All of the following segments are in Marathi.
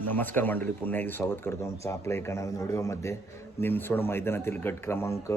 नमस्कार मंडळी पुन्हा एकदा स्वागत करतो आमचं आपल्या एका नवीन व्हिडिओमध्ये. निमसोड मैदानातील गट क्रमांक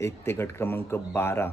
एक ते गट क्रमांक बारा.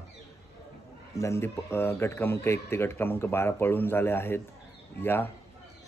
नंदी प- गट क्रमांक एक ते गट क्रमांक बारा पळून झाले आहेत. या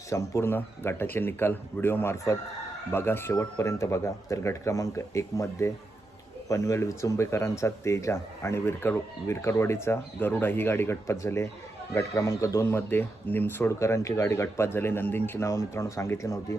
संपूर्ण गटाचे निकाल व्हिडिओमार्फत बघा. शेवटपर्यंत बघा. तर गट क्रमांक एकमध्ये पनवेल विचुंबेकरांचा तेजा आणि विरकर विरकरवाडीचा गरुडा ही गाडी गटपात झाली गट क्रमांक दोनमध्ये निमसोडकरांची गाडी गटपात झाली नंदींची नावं मित्रांनो सांगितली नव्हती.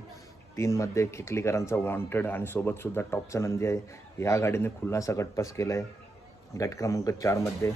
तीनमध्ये किकलीकरांचा वॉन्टेड आणि सोबतसुद्धा टॉपचा नंदी आहे. या गाडीने खुलासा गटपास केला आहे गट क्रमांक चारमध्ये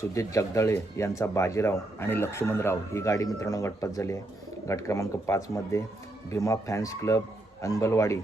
सुजित जगदाळे यांचा बाजीराव आणि लक्ष्मणराव ही गाडी मित्रांनो गटपात झाली आहे. गट क्रमांक पाचमध्ये भीमा फॅन्स क्लब अनबलवाडी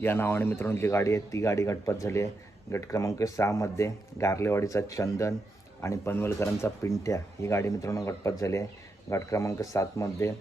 या नावाने मित्रांनो जी गाडी आहे ती गाडी गटपत झाली आहे. गट क्रमांक सहामध्ये गारलेवाडीचा चंदन आणि पनवेलकरांचा पिंट्या ही गाडी मित्रांनो गटपत झाली आहे. गट क्रमांक सातमध्ये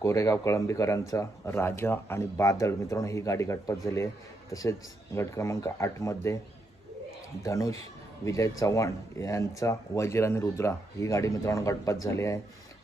कोरेगाव कळंबीकरांचा राजा आणि बादल मित्रांनो ही गाडी गटपत झाली आहे. तसेच गट क्रमांक आठमध्ये धनुष विजय चव्हाण यांचा वजीर आणि रुद्रा ही गाडी मित्रांनो गटपत झाली आहे.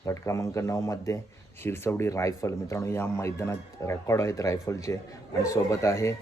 गट क्रमांक नऊमध्ये शिरसवडी रायफल. मित्रांनो या मैदानात रेकॉर्ड आहेत रायफलचे. आणि सोबत आहे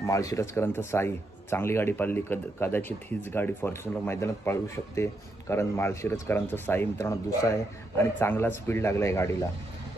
माळशिरसकरांचं साई. चांगली गाडी पाळली कद कदाचित हीच गाडी फॉर्च्युनर मैदानात पाळू शकते. कारण माळशिरसकरांचं साई मित्रांनो दुसरा आहे आणि चांगला स्पीड लागला आहे गाडीला.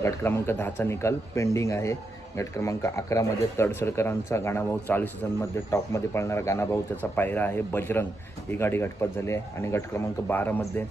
गट क्रमांक दहाचा निकाल पेंडिंग आहे. गट क्रमांक अकरामध्ये तडसरकरांचा गाणाभाऊ चाळीस जणमध्ये टॉपमध्ये पळणारा गाणाभाऊ त्याचा पायरा आहे बजरंग. ही गाडी गटपात झाली आहे. आणि गट क्रमांक बारामध्ये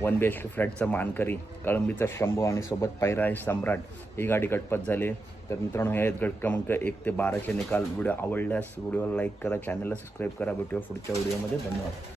वन बी एच के फ्लॅटचा मानकरी कळंबीचा शंभू आणि सोबत पायरा आहे सम्राट. ही गाडी गटपत झाली तर मित्रांनो हे आहेत गट क्रमांक एक ते बाराचे निकाल. व्हिडिओ आवडल्यास व्हिडिओला लाईक करा चॅनलला सबस्क्राईब करा. भेटूया पुढच्या व्हिडिओमध्ये धन्यवाद.